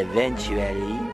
Eventually,